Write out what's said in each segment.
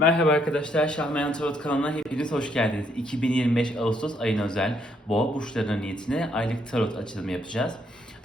Merhaba arkadaşlar, Şahmeyan Tarot kanalına hepiniz hoş geldiniz. 2025 Ağustos ayına özel boğa burçlarının niyetine aylık tarot açılımı yapacağız.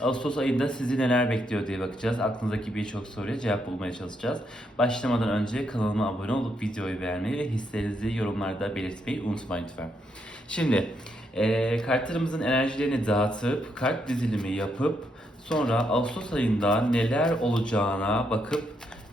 Ağustos ayında sizi neler bekliyor diye bakacağız. Aklınızdaki birçok soruya cevap bulmaya çalışacağız. Başlamadan önce kanalıma abone olup videoyu beğenmeyi ve hislerinizi yorumlarda belirtmeyi unutmayın lütfen. Şimdi eee kartlarımızın enerjilerini dağıtıp kart dizilimi yapıp sonra Ağustos ayında neler olacağına bakıp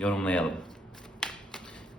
yorumlayalım.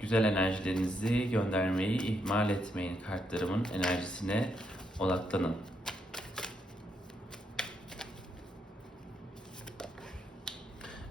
Güzel enerjilerinizi göndermeyi ihmal etmeyin. Kartlarımın enerjisine odaklanın.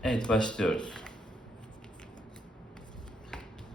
Evet başlıyoruz.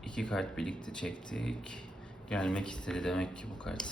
İki kart birlikte çektik. Gelmek istedi demek ki bu kart.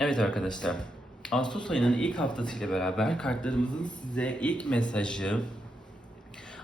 Evet arkadaşlar. Ağustos ayının ilk haftasıyla beraber kartlarımızın size ilk mesajı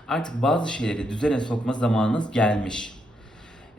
artık bazı şeyleri düzene sokma zamanınız gelmiş.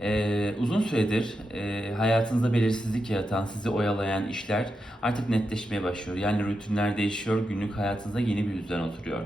Ee, uzun süredir e, hayatınızda belirsizlik yaratan, sizi oyalayan işler artık netleşmeye başlıyor. Yani rutinler değişiyor, günlük hayatınıza yeni bir düzen oturuyor.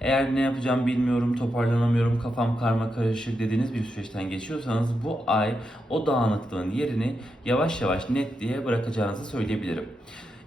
Eğer ne yapacağım bilmiyorum, toparlanamıyorum, kafam karma karışık dediğiniz bir süreçten geçiyorsanız bu ay o dağınıklığın yerini yavaş yavaş netliğe bırakacağınızı söyleyebilirim.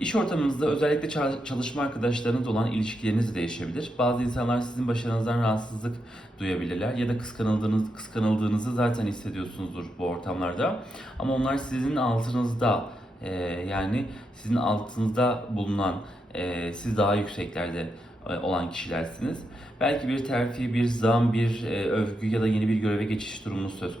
İş ortamınızda özellikle ça- çalışma arkadaşlarınız olan ilişkileriniz de değişebilir. Bazı insanlar sizin başarınızdan rahatsızlık duyabilirler ya da kıskanıldığınız kıskanıldığınızı zaten hissediyorsunuzdur bu ortamlarda. Ama onlar sizin altınızda e, yani sizin altınızda bulunan e, siz daha yükseklerde e, olan kişilersiniz. Belki bir terfi, bir zam, bir e, övgü ya da yeni bir göreve geçiş durumunuz söz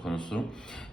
konusu.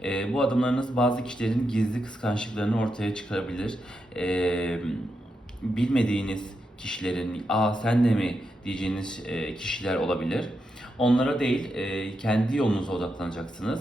E, bu adımlarınız bazı kişilerin gizli kıskançlıklarını ortaya çıkarabilir. E, bilmediğiniz kişilerin, aa sen de mi diyeceğiniz e, kişiler olabilir. Onlara değil, e, kendi yolunuza odaklanacaksınız.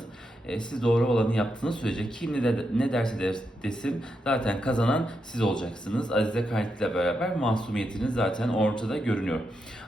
E, siz doğru olanı yaptığınız sürece kim ne, de, ne derse der- desin zaten kazanan siz olacaksınız. Azize Kayıt ile beraber masumiyetiniz zaten ortada görünüyor.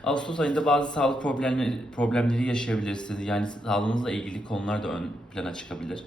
Ağustos ayında bazı sağlık problemleri, problemleri yaşayabilirsiniz. Yani sağlığınızla ilgili konular da ön plana çıkabilir.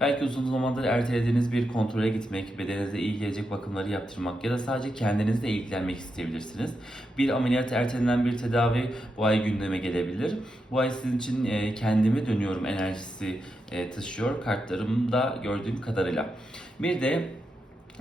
Belki uzun zamandır ertelediğiniz bir kontrole gitmek, bedeninize iyi gelecek bakımları yaptırmak ya da sadece kendinizle ilgilenmek isteyebilirsiniz. Bir ameliyat ertelenen bir tedavi bu ay gündeme gelebilir. Bu ay sizin için e, kendime dönüyorum enerjisi e, taşıyor kartlarımda gördüğüm kadarıyla. Bir de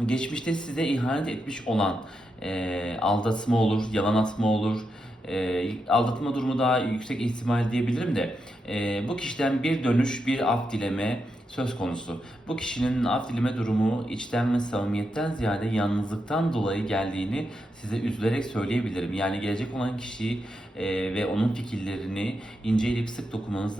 geçmişte size ihanet etmiş olan e, aldatma olur, yalan atma olur, e, aldatma durumu daha yüksek ihtimal diyebilirim de e, bu kişiden bir dönüş, bir af dileme söz konusu. Bu kişinin af dileme durumu içten ve samimiyetten ziyade yalnızlıktan dolayı geldiğini size üzülerek söyleyebilirim. Yani gelecek olan kişiyi e, ve onun fikirlerini inceleyip sık dokumanız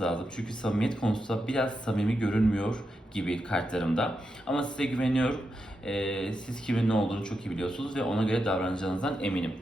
lazım. Çünkü samimiyet konusunda biraz samimi görünmüyor gibi kartlarımda. Ama size güveniyorum. E, siz kimin ne olduğunu çok iyi biliyorsunuz ve ona göre davranacağınızdan eminim.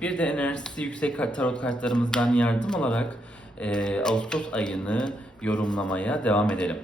Bir de enerjisi yüksek tarot kartlarımızdan yardım alarak e, Ağustos ayını yorumlamaya devam edelim.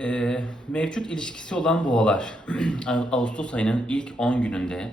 Ee, mevcut ilişkisi olan boğalar Ağustos ayının ilk 10 gününde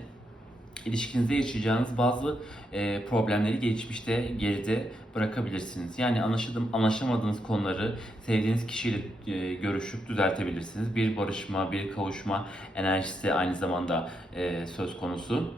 ilişkinizde yaşayacağınız bazı e, problemleri geçmişte geride bırakabilirsiniz. Yani anlaşıldım, anlaşamadığınız konuları sevdiğiniz kişiyle e, görüşüp düzeltebilirsiniz. Bir barışma, bir kavuşma enerjisi aynı zamanda e, söz konusu.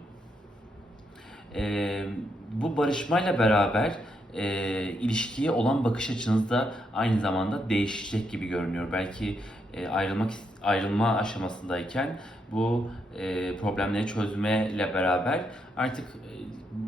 E, bu barışmayla beraber e, ilişkiye olan bakış açınız da aynı zamanda değişecek gibi görünüyor. Belki e, ayrılmak ayrılma aşamasındayken bu e, problemleri çözmeyle beraber artık e,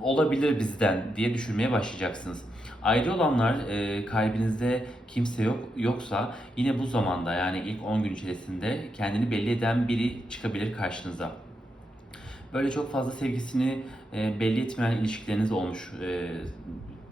olabilir bizden diye düşünmeye başlayacaksınız. Ayrı olanlar e, kalbinizde kimse yok yoksa yine bu zamanda yani ilk 10 gün içerisinde kendini belli eden biri çıkabilir karşınıza. Böyle çok fazla sevgisini e, belli etmeyen ilişkileriniz olmuş e,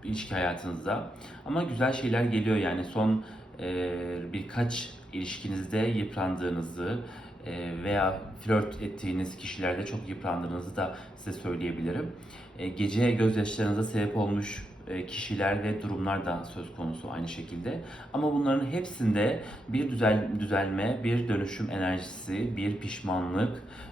ilişki hayatınızda. Ama güzel şeyler geliyor yani son e, birkaç ilişkinizde yıprandığınızı e, veya flört ettiğiniz kişilerde çok yıprandığınızı da size söyleyebilirim. e, gece gözyaşlarınıza sebep olmuş kişiler ve durumlar da söz konusu aynı şekilde. Ama bunların hepsinde bir düzel düzelme, bir dönüşüm enerjisi, bir pişmanlık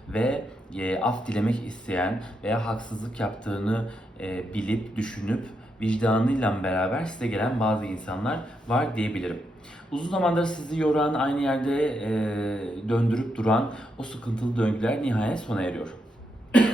ve e, af dilemek isteyen veya haksızlık yaptığını e, bilip düşünüp vicdanıyla beraber size gelen bazı insanlar var diyebilirim. Uzun zamandır sizi yoran, aynı yerde e, döndürüp duran o sıkıntılı döngüler nihayet sona eriyor.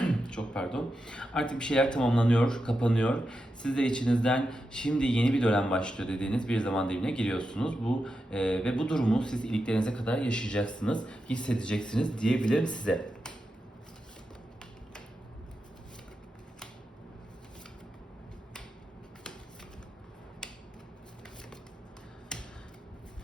Çok pardon. Artık bir şeyler tamamlanıyor, kapanıyor. Siz de içinizden şimdi yeni bir dönem başlıyor dediğiniz bir zaman dilimine giriyorsunuz. Bu e, ve bu durumu siz iliklerinize kadar yaşayacaksınız, hissedeceksiniz diyebilirim size.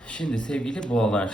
Şimdi sevgili boğalar,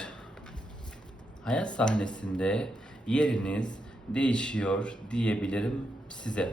hayat sahnesinde yeriniz değişiyor diyebilirim size.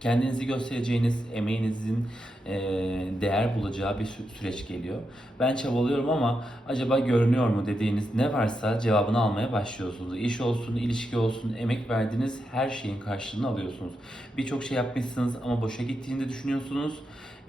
Kendinizi göstereceğiniz, emeğinizin eee, değer bulacağı bir sü- süreç geliyor. Ben çabalıyorum ama acaba görünüyor mu dediğiniz ne varsa cevabını almaya başlıyorsunuz. İş olsun, ilişki olsun, emek verdiğiniz her şeyin karşılığını alıyorsunuz. Birçok şey yapmışsınız ama boşa gittiğini de düşünüyorsunuz.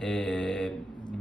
Eee,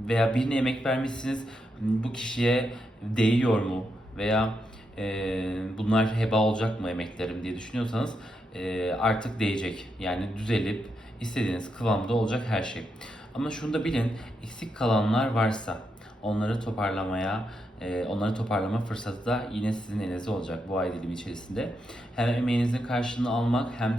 veya birine emek vermişsiniz, bu kişiye değiyor mu? Veya e, bunlar heba olacak mı emeklerim diye düşünüyorsanız e, artık değecek. Yani düzelip istediğiniz kıvamda olacak her şey. Ama şunu da bilin, eksik kalanlar varsa onları toparlamaya, e, onları toparlama fırsatı da yine sizin elinizde olacak bu ay dilimi içerisinde. Hem emeğinizin karşılığını almak hem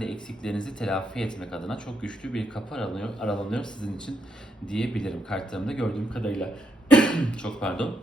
de eksiklerinizi telafi etmek adına çok güçlü bir kapı aralanıyor, aralanıyor sizin için diyebilirim kartlarımda gördüğüm kadarıyla. çok pardon.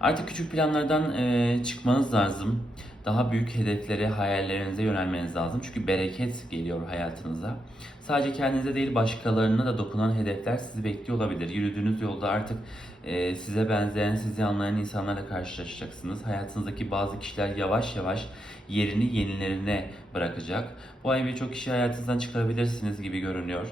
Artık küçük planlardan e, çıkmanız lazım. Daha büyük hedeflere, hayallerinize yönelmeniz lazım. Çünkü bereket geliyor hayatınıza. Sadece kendinize değil başkalarına da dokunan hedefler sizi bekliyor olabilir. Yürüdüğünüz yolda artık e, size benzeyen, sizi anlayan insanlarla karşılaşacaksınız. Hayatınızdaki bazı kişiler yavaş yavaş yerini yenilerine bırakacak. Bu ay birçok kişi hayatınızdan çıkarabilirsiniz gibi görünüyor.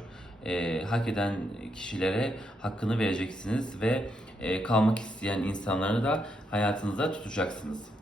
E, hak eden kişilere hakkını vereceksiniz ve e, kalmak isteyen insanları da hayatınızda tutacaksınız.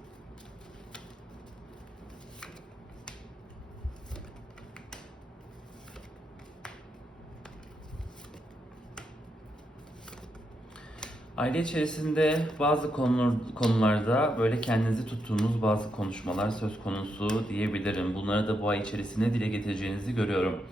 Aile içerisinde bazı konular, konularda böyle kendinizi tuttuğunuz bazı konuşmalar söz konusu diyebilirim. Bunları da bu ay içerisinde dile getireceğinizi görüyorum.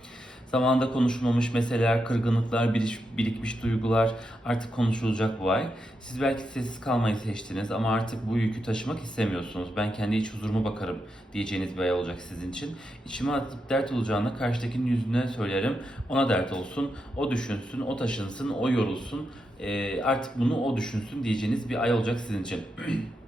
Zamanında konuşulmamış meseleler, kırgınlıklar, birikmiş duygular artık konuşulacak bu ay. Siz belki sessiz kalmayı seçtiniz ama artık bu yükü taşımak istemiyorsunuz. Ben kendi iç huzuruma bakarım diyeceğiniz bir ay olacak sizin için. İçime atıp dert olacağını karşıdakinin yüzüne söylerim. Ona dert olsun, o düşünsün, o taşınsın, o yorulsun. Ee, artık bunu o düşünsün diyeceğiniz bir ay olacak sizin için.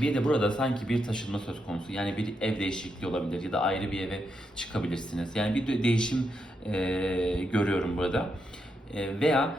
Bir de burada sanki bir taşınma söz konusu. Yani bir ev değişikliği olabilir ya da ayrı bir eve çıkabilirsiniz. Yani bir de- değişim e, görüyorum burada. E, veya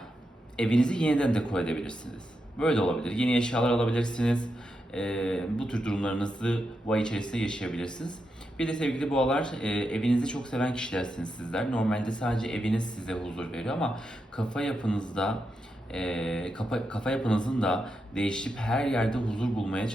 evinizi yeniden dekor edebilirsiniz. Böyle de olabilir. Yeni eşyalar alabilirsiniz. E, bu tür durumlarınızı bu ay içerisinde yaşayabilirsiniz. Bir de sevgili boğalar, e, evinizi çok seven kişilersiniz sizler. Normalde sadece eviniz size huzur veriyor ama kafa yapınızda e, kafa, kafa yapınızın da değişip her yerde huzur bulmaya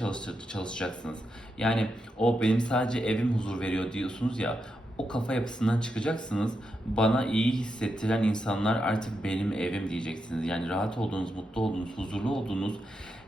çalışacaksınız. Yani o benim sadece evim huzur veriyor diyorsunuz ya o kafa yapısından çıkacaksınız. Bana iyi hissettiren insanlar artık benim evim diyeceksiniz. Yani rahat olduğunuz, mutlu olduğunuz, huzurlu olduğunuz,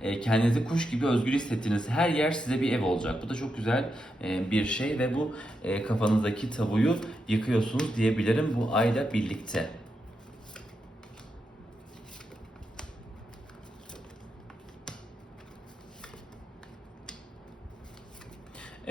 e, kendinizi kuş gibi özgür hissettiğiniz her yer size bir ev olacak. Bu da çok güzel e, bir şey ve bu e, kafanızdaki tabuyu yıkıyorsunuz diyebilirim bu ayla birlikte.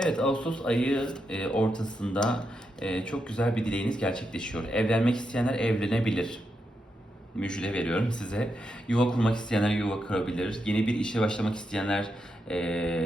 Evet, Ağustos ayı e, ortasında e, çok güzel bir dileğiniz gerçekleşiyor. Evlenmek isteyenler evlenebilir. Müjde veriyorum size. Yuva kurmak isteyenler yuva kurabilir. Yeni bir işe başlamak isteyenler e,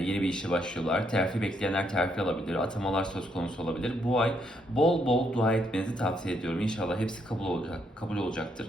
yeni bir işe başlıyorlar. Terfi bekleyenler terfi alabilir. Atamalar söz konusu olabilir. Bu ay bol bol dua etmenizi tavsiye ediyorum. İnşallah hepsi kabul olacak, kabul olacaktır.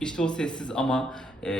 İşte o sessiz ama e,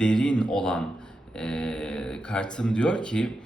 derin olan e, kartım diyor ki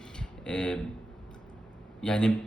e, yani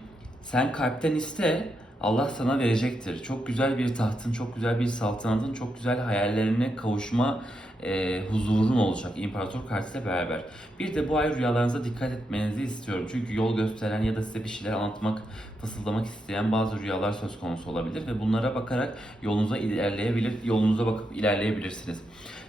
sen kalpten iste Allah sana verecektir. Çok güzel bir tahtın, çok güzel bir saltanatın, çok güzel hayallerine kavuşma e, huzurun olacak İmparator kartıyla beraber. Bir de bu ay rüyalarınıza dikkat etmenizi istiyorum. Çünkü yol gösteren ya da size bir şeyler anlatmak, fısıldamak isteyen bazı rüyalar söz konusu olabilir ve bunlara bakarak yolunuza ilerleyebilir, yolunuza bakıp ilerleyebilirsiniz.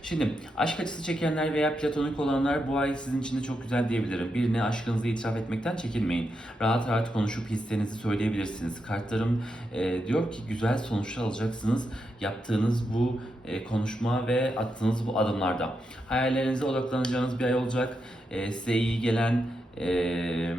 Şimdi aşk acısı çekenler veya platonik olanlar bu ay sizin için de çok güzel diyebilirim. Birine aşkınızı itiraf etmekten çekinmeyin. Rahat rahat konuşup hislerinizi söyleyebilirsiniz. Kartlarım e, diyor ki güzel sonuçlar alacaksınız yaptığınız bu e, konuşma ve attığınız bu adımlarda. Hayallerinize odaklanacağınız bir ay olacak. E, size iyi gelen e,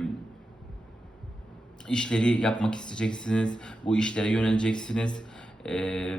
işleri yapmak isteyeceksiniz. Bu işlere yöneleceksiniz. Ee,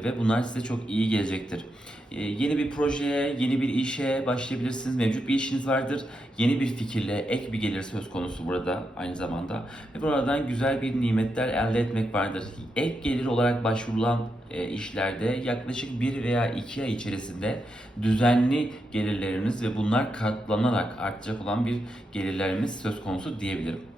ve bunlar size çok iyi gelecektir. Ee, yeni bir projeye, yeni bir işe başlayabilirsiniz. Mevcut bir işiniz vardır. Yeni bir fikirle ek bir gelir söz konusu burada aynı zamanda. Ve buradan güzel bir nimetler elde etmek vardır. Ek gelir olarak başvurulan e, işlerde yaklaşık bir veya iki ay içerisinde düzenli gelirleriniz ve bunlar katlanarak artacak olan bir gelirlerimiz söz konusu diyebilirim.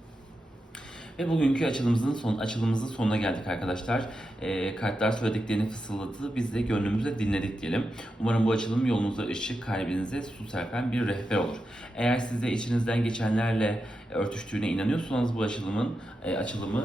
Ve bugünkü açılımımızın son açılımımızın sonuna geldik arkadaşlar. Ee, kartlar söylediklerini fısıldadı. Biz de gönlümüzle dinledik diyelim. Umarım bu açılım yolunuza ışık, kalbinize su serpen bir rehber olur. Eğer siz de içinizden geçenlerle örtüştüğüne inanıyorsanız bu açılımın e, açılımı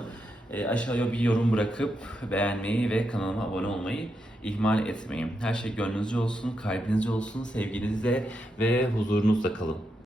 e, aşağıya bir yorum bırakıp beğenmeyi ve kanalıma abone olmayı ihmal etmeyin. Her şey gönlünüzce olsun, kalbinizce olsun, sevginizle ve huzurunuzla kalın.